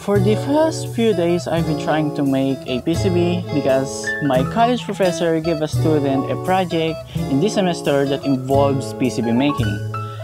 For the first few days, I've been trying to make a PCB because my college professor gave a student a project in this semester that involves PCB making.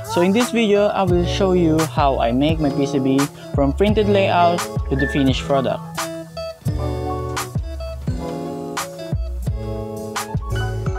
So in this video, I will show you how I make my PCB from printed layout to the finished product.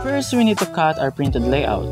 First, we need to cut our printed layout.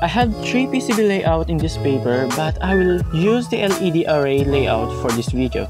I have 3 PCB layout in this paper but I will use the LED array layout for this video.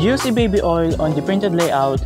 Use the baby oil on the printed layout.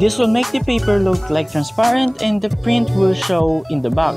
This will make the paper look like transparent and the print will show in the back.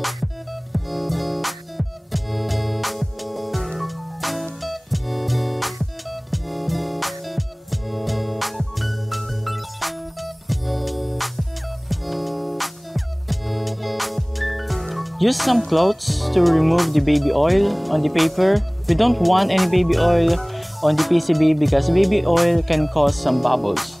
Use some cloths to remove the baby oil on the paper. We don't want any baby oil on the PCB because baby oil can cause some bubbles.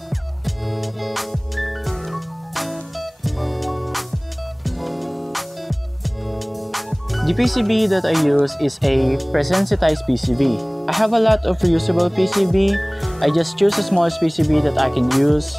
The PCB that I use is a pre-sensitized PCB. I have a lot of reusable PCB. I just choose a small PCB that I can use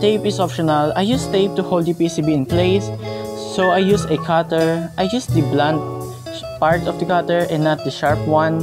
tape is optional. I use tape to hold the PCB in place. So I use a cutter. I use the blunt part of the cutter and not the sharp one.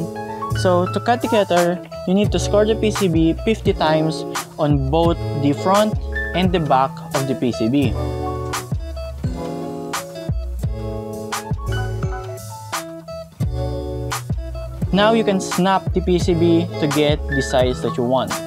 So to cut the cutter, you need to score the PCB 50 times on both the front and the back of the PCB. Now you can snap the PCB to get the size that you want.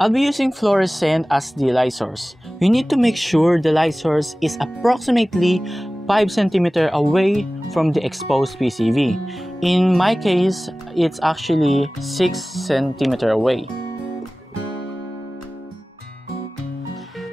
I'll be using fluorescent as the light source. You need to make sure the light source is approximately 5 cm away from the exposed PCB. In my case, it's actually 6 cm away.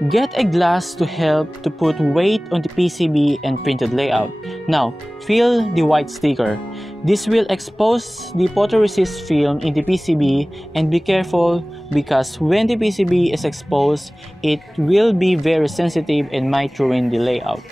Get a glass to help to put weight on the PCB and printed layout. Now, fill the white sticker. This will expose the photoresist film in the PCB and be careful because when the PCB is exposed, it will be very sensitive and might ruin the layout.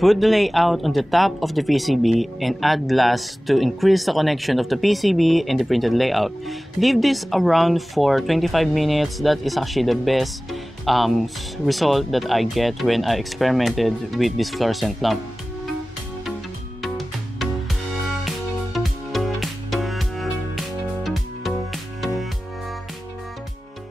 Put the layout on the top of the PCB and add glass to increase the connection of the PCB and the printed layout. Leave this around for 25 minutes. That is actually the best um, result that I get when I experimented with this fluorescent lamp.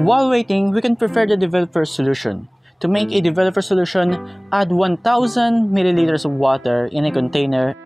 While waiting, we can prepare the developer solution. To make a mm. developer solution, add 1000 milliliters of water in a container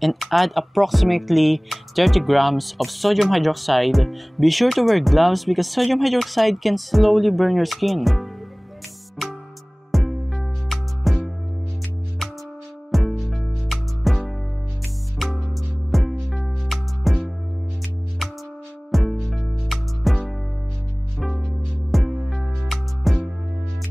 and add approximately 30 grams of sodium hydroxide. Be sure to wear gloves because sodium hydroxide can slowly burn your skin.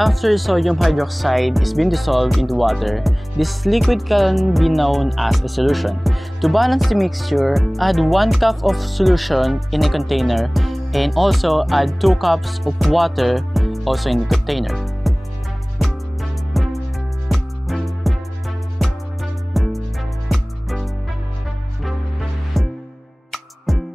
After sodium hydroxide is being dissolved into water, this liquid can be known as a solution. To balance the mixture, add 1 cup of solution in a container and also add 2 cups of water also in the container.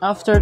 After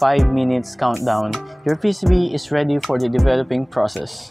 25 minutes countdown, your PCB is ready for the developing process.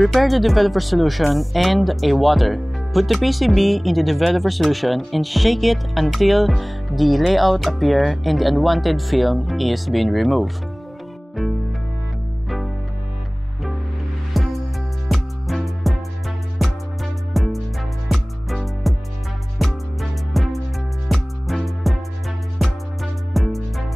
Prepare the developer solution and a water. Put the PCB in the developer solution and shake it until the layout appear and the unwanted film is being removed.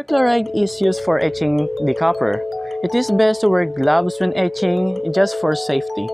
Perchloride is used for etching the copper. It is best to wear gloves when etching just for safety.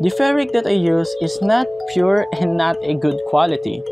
The ferric that I use is not pure and not a good quality.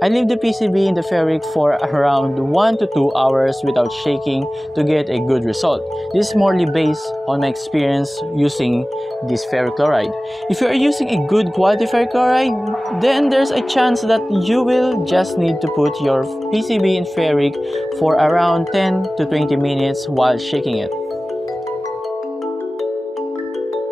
I leave the PCB in the ferric for around 1 to 2 hours without shaking to get a good result. This is morely based on my experience using this ferric chloride. If you are using a good quality ferric chloride, then there's a chance that you will just need to put your PCB in ferric for around 10 to 20 minutes while shaking it.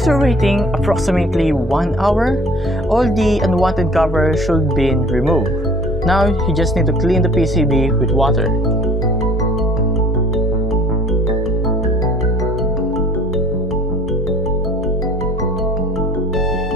After waiting approximately 1 hour, all the unwanted cover should be removed. Now, you just need to clean the PCB with water.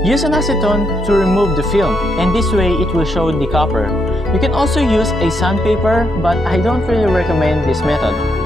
Use an acetone to remove the film and this way it will show the copper. You can also use a sandpaper but I don't really recommend this method.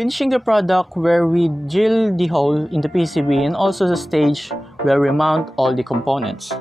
Finishing the product where we drill the hole in the PCB and also the stage where we mount all the components.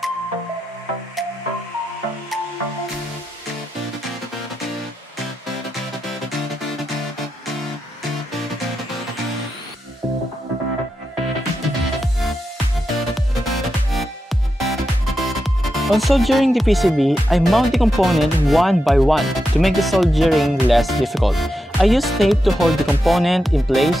On soldering the PCB, I mount the component one by one to make the soldering less difficult. I use tape to hold the component in place.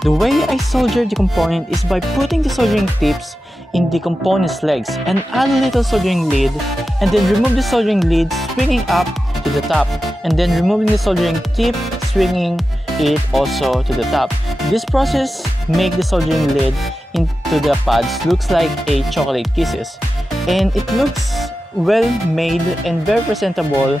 The way I solder the component is by putting the soldering tips in the component's legs and add a little soldering lead and then remove the soldering lead swinging up to the top and then removing the soldering tip swinging it also to the top. This process make the soldering lead into the pads looks like a chocolate kisses and it looks well made and very presentable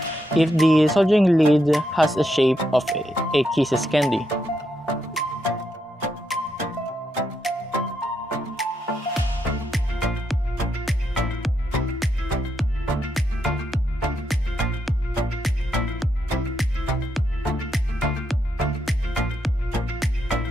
if the soldering lead has a shape of a, a kisses candy.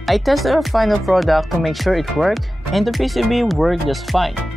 I tested the final product to make sure it worked and the PCB worked just fine.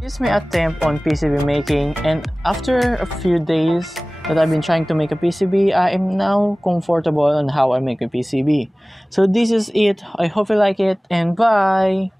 This is my attempt on PCB making and after a few days that I've been trying to make a PCB, I am now comfortable on how I make a PCB. So this is it. I hope you like it and bye!